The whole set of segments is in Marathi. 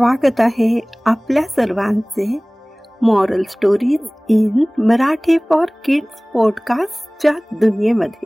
स्वागत आहे आपल्या सर्वांचे moral stories in Marathi for kids पॉडकास्टच्या दुनियेमध्ये.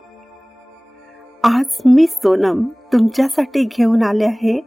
आज मी सोनम तुमच्यासाठी घेऊन आले आहे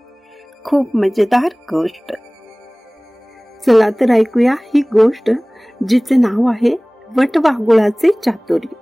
खूप मजेदार गोष्ट. चला तर ऐकूया ही गोष्ट जिचे नाव आहे वटवागुळाचे चातुर्य.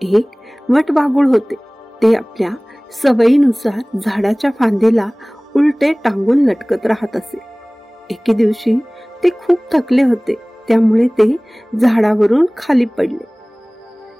एक वटवागुळ होते. ते आपल्या सवयीनुसार झाडाच्या फांदीला उलटे टांगून लटकत राहत असे. एके दिवशी ते खूप थकले होते त्यामुळे ते झाडावरून खाली पडले.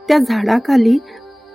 त्या झाडाखाली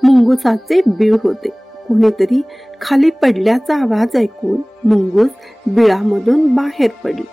मुंगुसाचे बीळ होते. कुणीतरी खाली पडल्याचा आवाज ऐकून मुंगूस बिळामधून बाहेर पडले.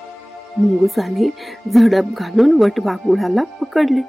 मुंगुसाने झडप घालून वटवाकुळाला पकडले.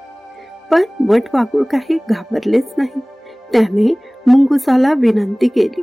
पण वटवागुळ काही घाबरलेच नाही. त्याने मुंगुसाला विनंती केली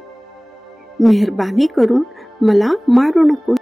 मेहरबानी करून मला मारू नको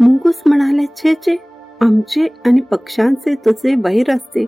मुंगूस म्हणाले छे छे आमचे आणि पक्ष्यांचे तुझे वैर असते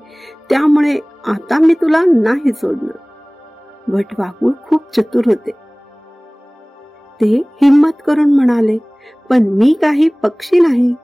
त्यामुळे आता मी तुला नाही सोडणार भटवाकूळ खूप चतुर होते. ते हिम्मत करून म्हणाले पण मी काही पक्षी नाही.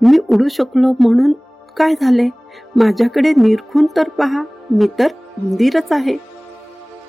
मी उडू शकलो म्हणून काय झाले? माझ्याकडे निरखून तर पहा मी तर उंदीरच आहे.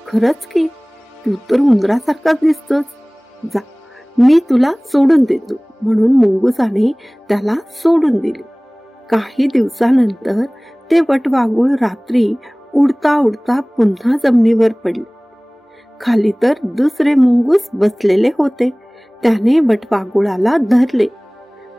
खरंच की तू तर उंदरासारखाच दिसतोस. जा मी तुला सोडून देतो. म्हणून मुंगुसाने त्याला सोडून दिले. काही दिवसानंतर ते वटवागुळ रात्री उडता उडता पुन्हा जमिनीवर पडले. खाली तर दुसरे मुंगूस बसलेले होते. त्याने वटवागुळाला धरले.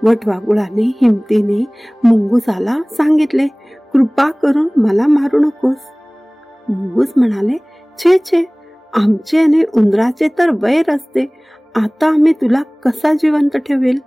वटवागुळाने हिमतीने मुंगुसाला सांगितले कृपा करून मला मारू नकोस. मुंगूस म्हणाले छे छे आमचे आणि उंदराचे तर वैर असते. आता आम्ही तुला कसा जिवंत ठेवेल?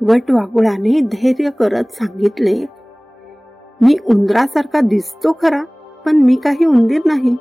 वटवागुळाने धैर्य करत सांगितले मी उंदरासारखा दिसतो खरा पण मी काही उंदीर नाही.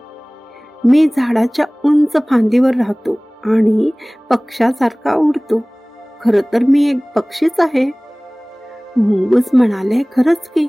मी झाडाच्या उंच फांदीवर राहतो आणि पक्षासारखा उडतो. खर तर मी एक पक्षीच आहे. मुंगूस म्हणाले खरंच की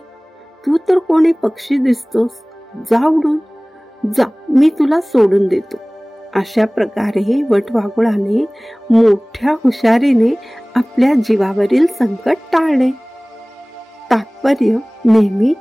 तू तर कोणी पक्षी दिसतोस. जा उडून. जा मी तुला सोडून देतो. अशा प्रकारे वटवागुळाने मोठ्या हुशारीने आपल्या जीवावरील संकट टाळले. तात्पर्य नेहमी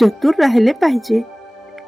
चतुर राहिले पाहिजे.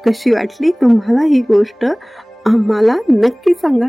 कशी वाटली तुम्हाला ही गोष्ट? आम्हाला नक्की सांगा.